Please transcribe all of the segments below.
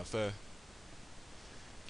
my fur.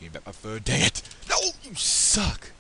Give me back my fur. Dang it! No! You suck!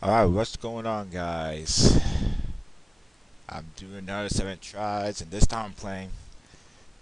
Alright, what's going on guys? I'm doing another 7 tries and this time I'm playing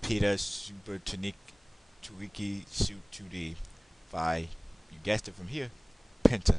PETA Super Tunic Tuiki Suit 2D by, you guessed it from here, PETA.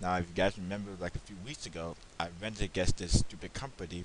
Now if you guys remember like a few weeks ago, I rented against this stupid company.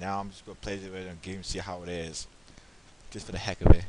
Now I'm just to play with a game and see how it is. Just for the heck of it.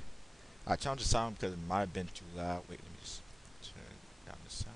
I turned the sound because it might have been too loud. Wait, let me just turn down the sound.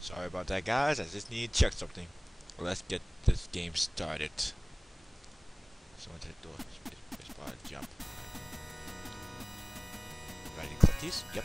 Sorry about that, guys. I just need to check something. Let's get this game started. Someone to the door. Space bar, jump. Ready to these? Yep.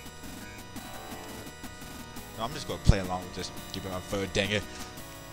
No, I'm just gonna play along with this. Give it my fur, dang it.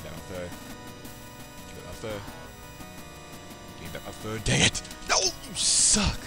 Give it my fur. Give it my fur. Give back my fur, dang it. No, you suck.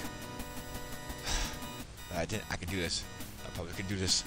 I didn't. I can do this. I probably can do this.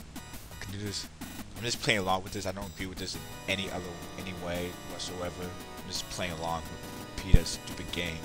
I can do this. I'm just playing along with this. I don't agree with this in any other any way whatsoever. I'm just playing along with PETA's stupid game.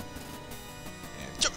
And jump!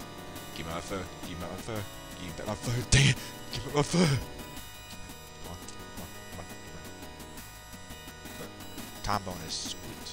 Give me my fur. Give me my fur. Give me my fur. Dang it! Give me my fur. Come. Time bonus, sweet.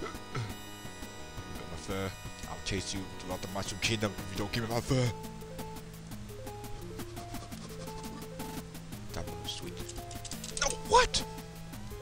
Give back my fur. I'll chase you throughout the Mushroom Kingdom if you don't give me my fur. Time bonus, sweet. No, what?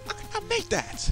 I could not make that.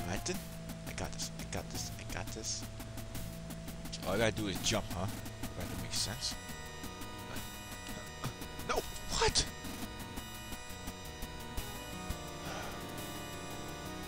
Alright then. I got this. I got this. I got this. All I gotta do is jump, huh? That makes sense. What?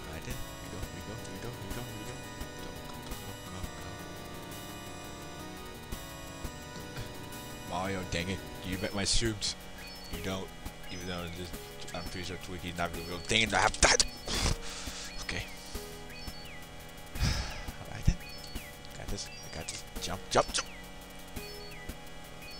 Go. Go. Go. Go. Go. Go, go, go, go, go, go. Mario, dang it. You bet my suit. You don't. Even though this, I'm pretty sure Twiki's not really real. Dang it, I have that. okay. Alright then. Got this. I got this. Jump, jump, jump.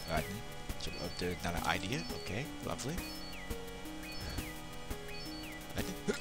Alright then. Jump up there. Not an idea. Okay. Lovely. Alright then.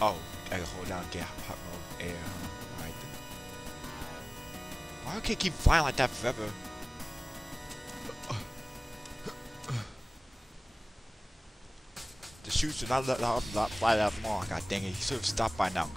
Oh, I gotta hold down get hot mode air. Alright then. Why can't keep flying like that forever? The shoes do not let not fly that long. God dang it, he should have stopped by now.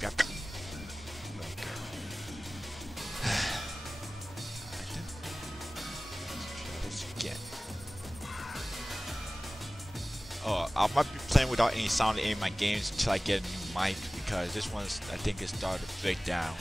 I might be playing without any sound in my games until I get a new mic because this one's I think is starting to break down.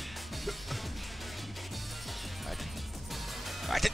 I didn't.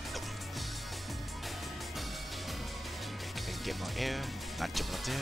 I get more air, not jumping up there.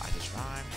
I just rhyme.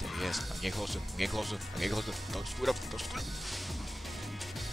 There he is. I'm getting closer. I'm getting closer. I'm getting closer. Don't screw it up. Don't screw it up.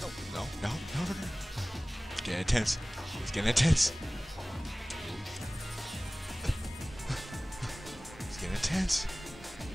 No, no, no, no, no, no. It's getting intense. It's getting intense. Intense.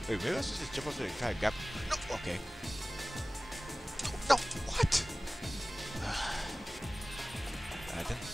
Wait, maybe I should just jump up there and try to grab. No, okay. No, no, what? I didn't.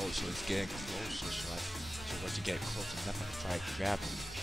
Oh, so it's getting closer, so I, so get close enough, I try to grab him.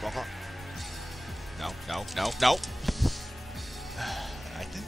Come on, come on. No, no, no, no. I didn't.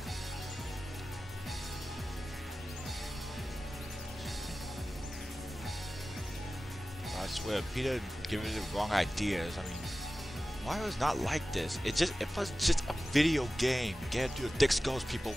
I swear, PETA giving the wrong ideas. I mean, why was not like this? It just it was just a video game. Get to your dick skulls, people.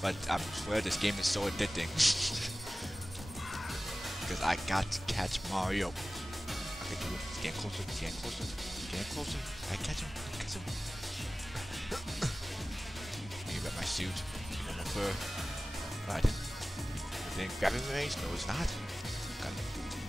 But I swear this game is so addicting. Because I got to catch Mario. I can do it. Getting closer. It's getting closer. It's getting closer. I catch him. I catch him. You got my suit. You got my fur. Right. Then grabbing range? No, it's not. Got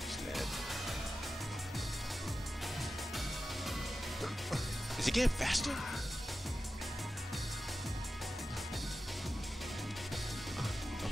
sled. Is it getting faster?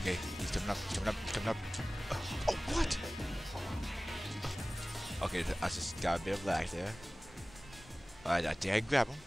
Okay, he's coming up, he's coming up, he's coming up. Oh, what? Okay, I just got a bit of lag there. Alright, I dare grab him.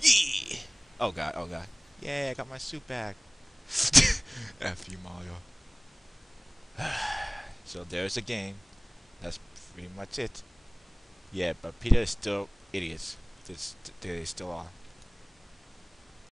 Yeah! Oh god, oh god. Yeah, I got my suit back. F you, Mario. so there's the game. That's pretty much it. Yeah, but PETA is still idiots. They're still on.